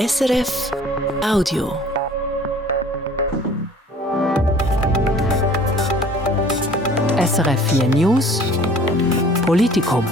SRF Audio. SRF 4 News Politikum.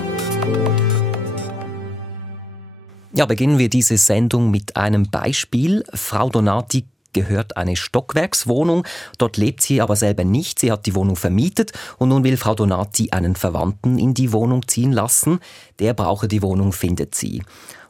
Ja, beginnen wir diese Sendung mit einem Beispiel. Frau Donati gehört eine Stockwerkswohnung. Dort lebt sie aber selber nicht. Sie hat die Wohnung vermietet und nun will Frau Donati einen Verwandten in die Wohnung ziehen lassen. Der brauche die Wohnung, findet sie.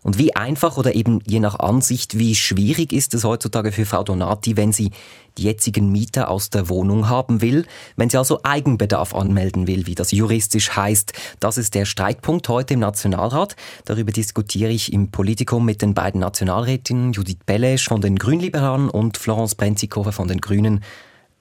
Und wie einfach oder eben je nach Ansicht, wie schwierig ist es heutzutage für Frau Donati, wenn sie die jetzigen Mieter aus der Wohnung haben will, wenn sie also Eigenbedarf anmelden will, wie das juristisch heißt. Das ist der Streitpunkt heute im Nationalrat. Darüber diskutiere ich im Politikum mit den beiden Nationalrätinnen Judith Bellesch von den Grünliberalen und Florence Brenzikofer von den Grünen.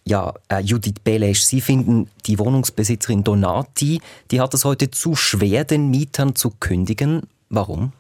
Ja, äh, Judith Belesch, Sie finden die Wohnungsbesitzerin Donati, die hat es heute zu schwer, den Mietern zu kündigen. Warum?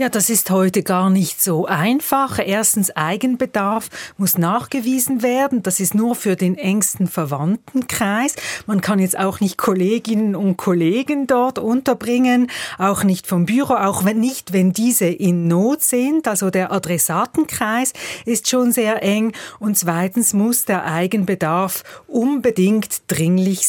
Ja, das ist heute gar nicht so einfach. Erstens, Eigenbedarf muss nachgewiesen werden. Das ist nur für den engsten Verwandtenkreis. Man kann jetzt auch nicht Kolleginnen und Kollegen dort unterbringen, auch nicht vom Büro, auch wenn nicht, wenn diese in Not sind. Also der Adressatenkreis ist schon sehr eng. Und zweitens muss der Eigenbedarf unbedingt dringlich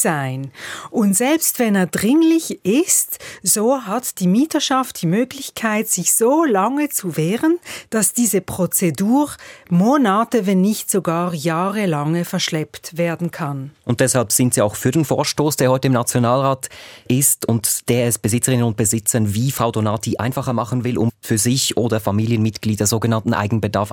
sein. Und selbst wenn er dringlich ist, so hat die Mieterschaft die Möglichkeit, sich lange zu wehren, dass diese Prozedur Monate, wenn nicht sogar jahrelange verschleppt werden kann. Und deshalb sind Sie auch für den Vorstoß, der heute im Nationalrat ist und der es Besitzerinnen und Besitzern wie Frau Donati einfacher machen will, um für sich oder Familienmitglieder sogenannten Eigenbedarf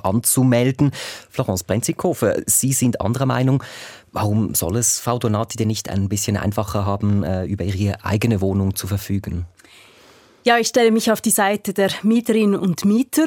anzumelden. Florence Brenzikofer, Sie sind anderer Meinung. Warum soll es Frau Donati denn nicht ein bisschen einfacher haben, äh, über ihre eigene Wohnung zu verfügen? Ja, ich stelle mich auf die Seite der Mieterinnen und Mieter.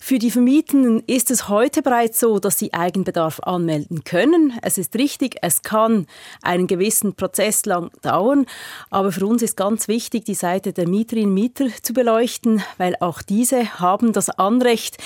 Für die Vermietenden ist es heute bereits so, dass sie Eigenbedarf anmelden können. Es ist richtig, es kann einen gewissen Prozess lang dauern, aber für uns ist ganz wichtig, die Seite der Mieterinnen und Mieter zu beleuchten, weil auch diese haben das Anrecht,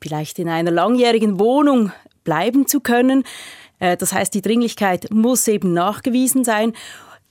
vielleicht in einer langjährigen Wohnung bleiben zu können. Äh, das heißt, die Dringlichkeit muss eben nachgewiesen sein.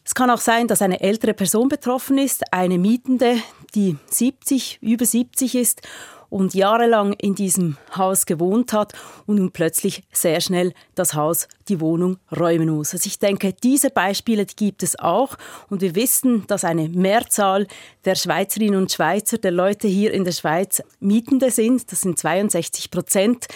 Es kann auch sein, dass eine ältere Person betroffen ist, eine Mietende, die 70, über 70 ist und jahrelang in diesem Haus gewohnt hat und nun plötzlich sehr schnell das Haus, die Wohnung räumen muss. Also ich denke, diese Beispiele die gibt es auch und wir wissen, dass eine Mehrzahl der Schweizerinnen und Schweizer, der Leute hier in der Schweiz Mietende sind. Das sind 62 Prozent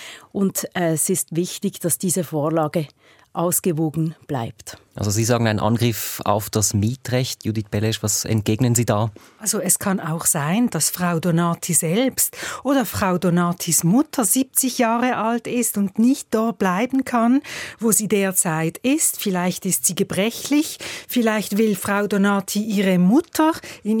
und äh, es ist wichtig, dass diese Vorlage ausgewogen bleibt. Also Sie sagen ein Angriff auf das Mietrecht. Judith Belesch, was entgegnen Sie da? Also es kann auch sein, dass Frau Donati selbst oder Frau Donatis Mutter 70 Jahre alt ist und nicht dort bleiben kann, wo sie derzeit ist. Vielleicht ist sie gebrechlich, vielleicht will Frau Donati ihre Mutter in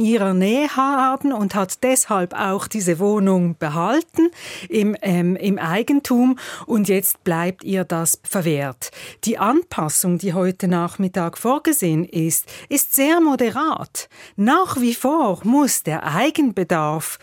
ihrer Nähe haben und hat deshalb auch diese Wohnung behalten im, ähm, im Eigentum und jetzt bleibt ihr das verwehrt. Die Anpassung, die heute Nachmittag vorgesehen ist, ist sehr moderat. Nach wie vor muss der Eigenbedarf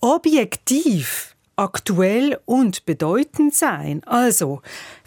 objektiv aktuell und bedeutend sein. Also,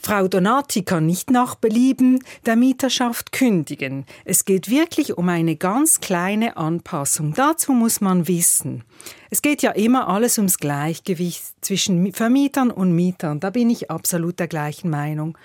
Frau Donati kann nicht nach Belieben der Mieterschaft kündigen. Es geht wirklich um eine ganz kleine Anpassung. Dazu muss man wissen. Es geht ja immer alles ums Gleichgewicht zwischen Vermietern und Mietern. Da bin ich absolut der gleichen Meinung.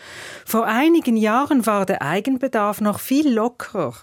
Vor einigen Jahren war der Eigenbedarf noch viel lockerer.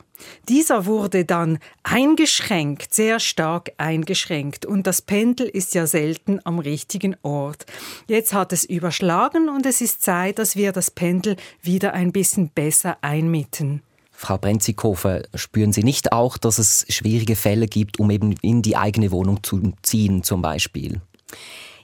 Dieser wurde dann eingeschränkt, sehr stark eingeschränkt und das Pendel ist ja selten am richtigen Ort. Jetzt hat es überschlagen und es ist Zeit, dass wir das Pendel wieder ein bisschen besser einmitten. Frau Brenzikofer, spüren Sie nicht auch, dass es schwierige Fälle gibt, um eben in die eigene Wohnung zu ziehen zum Beispiel?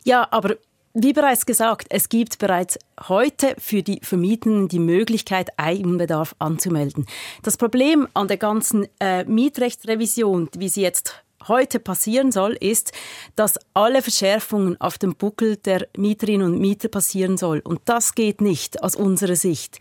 Ja, aber wie bereits gesagt, es gibt bereits heute für die Vermietenden die Möglichkeit, Eigenbedarf anzumelden. Das Problem an der ganzen äh, Mietrechtsrevision, wie sie jetzt heute passieren soll, ist, dass alle Verschärfungen auf dem Buckel der Mieterinnen und Mieter passieren soll. Und das geht nicht aus unserer Sicht.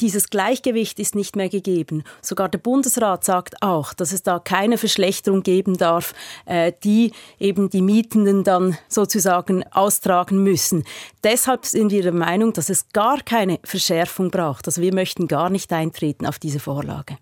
Dieses Gleichgewicht ist nicht mehr gegeben. Sogar der Bundesrat sagt auch, dass es da keine Verschlechterung geben darf, äh, die eben die Mietenden dann sozusagen austragen müssen. Deshalb sind wir der Meinung, dass es gar keine Verschärfung braucht. Also wir möchten gar nicht eintreten auf diese Vorlage.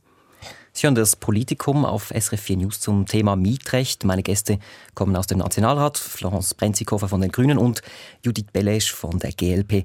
Sie hören das Politikum auf SRF 4 News zum Thema Mietrecht. Meine Gäste kommen aus dem Nationalrat, Florence Brenzikofer von den Grünen und Judith Belesch von der GLP.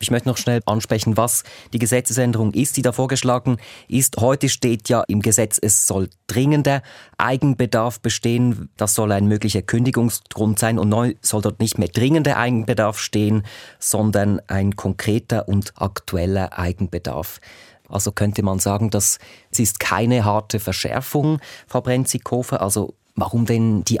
Ich möchte noch schnell ansprechen, was die Gesetzesänderung ist, die da vorgeschlagen ist. Heute steht ja im Gesetz, es soll dringender Eigenbedarf bestehen. Das soll ein möglicher Kündigungsgrund sein. Und neu soll dort nicht mehr dringender Eigenbedarf stehen, sondern ein konkreter und aktueller Eigenbedarf. Also könnte man sagen, das ist keine harte Verschärfung, Frau Brenzikofer. Also warum denn die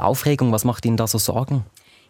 Aufregung? Was macht Ihnen da so Sorgen?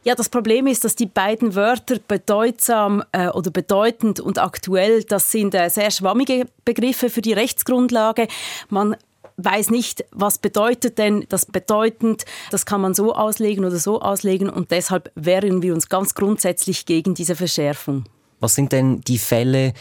Ja, das Problem ist, dass die beiden Wörter bedeutsam äh, oder bedeutend und aktuell, das sind äh, sehr schwammige Begriffe für die Rechtsgrundlage. Man weiß nicht, was bedeutet denn das bedeutend. Das kann man so auslegen oder so auslegen und deshalb wehren wir uns ganz grundsätzlich gegen diese Verschärfung. Was sind denn die Fälle,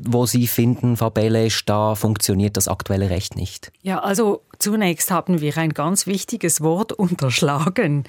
wo Sie finden, Frau Belesch, da funktioniert das aktuelle Recht nicht? Ja, also zunächst haben wir ein ganz wichtiges Wort unterschlagen.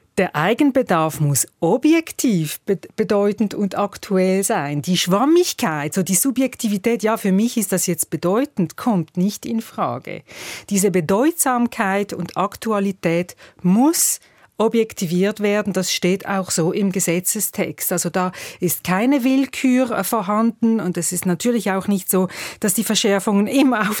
Der Eigenbedarf muss objektiv bedeutend und aktuell sein. Die Schwammigkeit, so die Subjektivität, ja, für mich ist das jetzt bedeutend, kommt nicht in Frage. Diese Bedeutsamkeit und Aktualität muss objektiviert werden. Das steht auch so im Gesetzestext. Also da ist keine Willkür äh, vorhanden und es ist natürlich auch nicht so, dass die Verschärfungen immer auf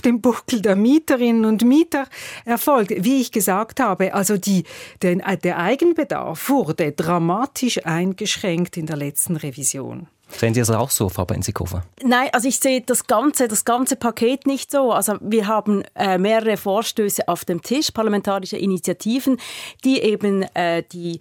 dem Buckel der Mieterinnen und Mieter erfolgt. Wie ich gesagt habe, also die, der, der Eigenbedarf wurde dramatisch eingeschränkt in der letzten Revision. Sehen Sie es auch so, Frau Benzikofer? Nein, also ich sehe das ganze, das ganze Paket nicht so. Also wir haben äh, mehrere Vorstöße auf dem Tisch, parlamentarische Initiativen, die eben äh, die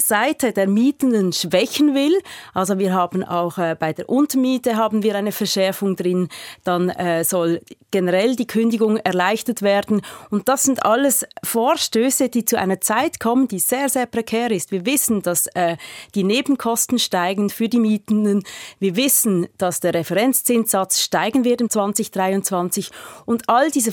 Seite der Mietenden schwächen will. Also wir haben auch äh, bei der Untermiete haben wir eine Verschärfung drin. Dann äh, soll generell die Kündigung erleichtert werden. Und das sind alles Vorstöße, die zu einer Zeit kommen, die sehr, sehr prekär ist. Wir wissen, dass äh, die Nebenkosten steigen für die Mietenden. Wir wissen, dass der Referenzzinssatz steigen wird im 2023. Und all diese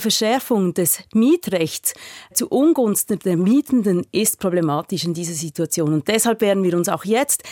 Verschärfung des Mietrechts zu Ungunsten der Mietenden ist problematisch in dieser Situation. Und deshalb werden wir uns auch jetzt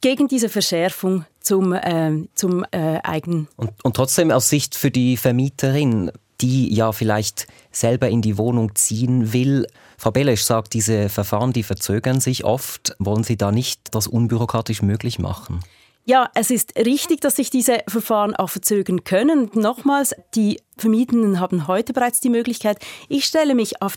gegen diese Verschärfung zum, äh, zum äh, Eigen. Und, und trotzdem aus Sicht für die Vermieterin, die ja vielleicht selber in die Wohnung ziehen will. Frau Belesch sagt, diese Verfahren, die verzögern sich oft. Wollen Sie da nicht das unbürokratisch möglich machen? Ja, es ist richtig, dass sich diese Verfahren auch verzögern können. Nochmals, die Vermietenden haben heute bereits die Möglichkeit. Ich stelle mich auf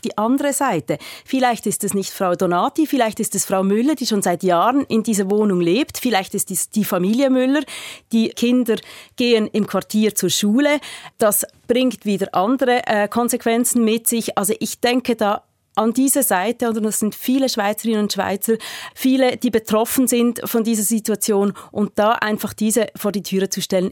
die andere Seite. Vielleicht ist es nicht Frau Donati, vielleicht ist es Frau Müller, die schon seit Jahren in dieser Wohnung lebt. Vielleicht ist es die Familie Müller. Die Kinder gehen im Quartier zur Schule. Das bringt wieder andere äh, Konsequenzen mit sich. Also ich denke da an diese Seite, und das sind viele Schweizerinnen und Schweizer, viele, die betroffen sind von dieser Situation, und da einfach diese vor die Türe zu stellen,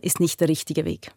ist nicht der richtige Weg.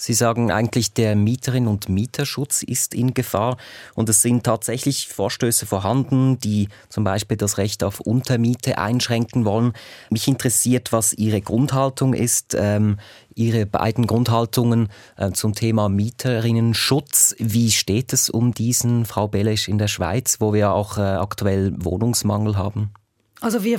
Sie sagen eigentlich, der Mieterin- und Mieterschutz ist in Gefahr und es sind tatsächlich Vorstöße vorhanden, die zum Beispiel das Recht auf Untermiete einschränken wollen. Mich interessiert, was Ihre Grundhaltung ist, ähm, Ihre beiden Grundhaltungen äh, zum Thema Mieterinnenschutz. Wie steht es um diesen, Frau Belesch, in der Schweiz, wo wir auch äh, aktuell Wohnungsmangel haben? Also wir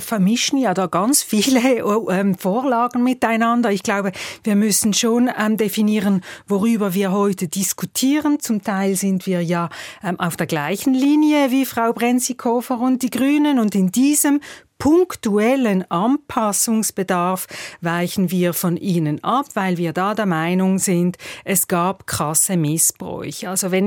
vermischen ja da ganz viele ähm, Vorlagen miteinander. Ich glaube, wir müssen schon ähm, definieren, worüber wir heute diskutieren. Zum Teil sind wir ja ähm, auf der gleichen Linie wie Frau Brenzikofer und die Grünen. Und in diesem punktuellen Anpassungsbedarf weichen wir von ihnen ab, weil wir da der Meinung sind, es gab krasse Missbräuche. Also wenn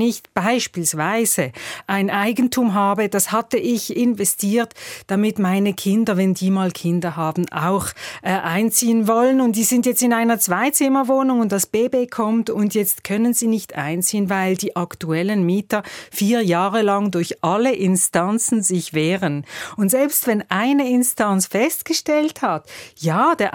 ich beispielsweise ein Eigentum habe, das hatte ich investiert, damit meine Kinder, wenn die mal Kinder haben, auch äh, einziehen wollen und die sind jetzt in einer Zweizimmerwohnung und das Baby kommt und jetzt können sie nicht einziehen, weil die aktuellen Mieter vier Jahre lang durch alle Instanzen sich wehren. Und selbst wenn eine eine Instanz festgestellt hat, ja, der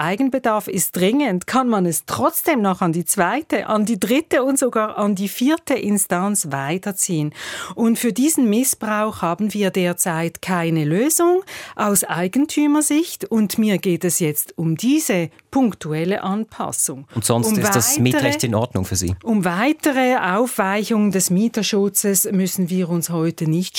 Eigenbedarf ist dringend, kann man es trotzdem noch an die zweite, an die dritte und sogar an die vierte Instanz weiterziehen. Und für diesen Missbrauch haben wir derzeit keine Lösung aus Eigentümersicht und mir geht es jetzt um diese punktuelle Anpassung. Und sonst um ist weitere, das Mietrecht in Ordnung für Sie? Um weitere Aufweichung des Mieterschutzes müssen wir uns heute nicht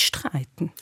streiten.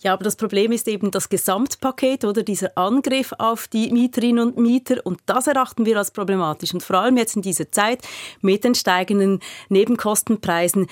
Ja, aber das Problem ist eben das Gesamtpaket oder? Dieser Angriff auf die Mieterinnen und Mieter. Und das erachten wir als problematisch. Und vor allem jetzt in dieser Zeit mit den steigenden Nebenkostenpreisen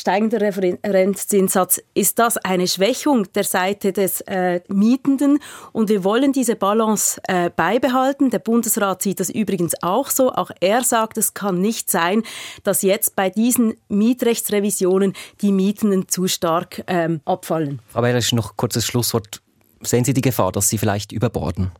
steigender Referenzzinssatz, ist das eine Schwächung der Seite des äh, Mietenden. Und wir wollen diese Balance äh, beibehalten. Der Bundesrat sieht das übrigens auch so. Auch er sagt, es kann nicht sein, dass jetzt bei diesen Mietrechtsrevisionen die Mietenden zu stark ähm, abfallen. Aber das ist noch kurzes Schlusswort. Sehen Sie die Gefahr, dass sie vielleicht überborden?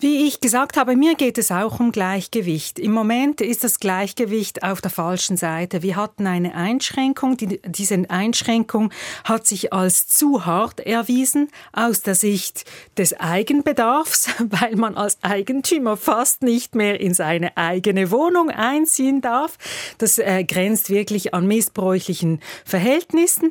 Wie ich gesagt habe, mir geht es auch um Gleichgewicht. Im Moment ist das Gleichgewicht auf der falschen Seite. Wir hatten eine Einschränkung. Die, diese Einschränkung hat sich als zu hart erwiesen aus der Sicht des Eigenbedarfs, weil man als Eigentümer fast nicht mehr in seine eigene Wohnung einziehen darf. Das äh, grenzt wirklich an missbräuchlichen Verhältnissen.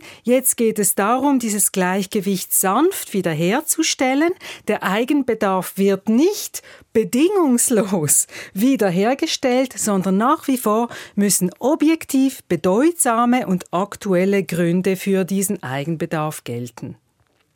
Jetzt geht es darum, dieses Gleichgewicht sanft wiederherzustellen. Der Eigenbedarf wird nicht bedingungslos wiederhergestellt, sondern nach wie vor müssen objektiv bedeutsame und aktuelle Gründe für diesen Eigenbedarf gelten.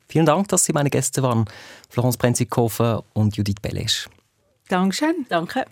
Vielen Dank, dass Sie meine Gäste waren, Florence Brenzikofer und Judith Bellesch. Dankeschön. Danke.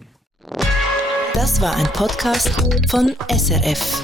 Das war ein Podcast von SRF.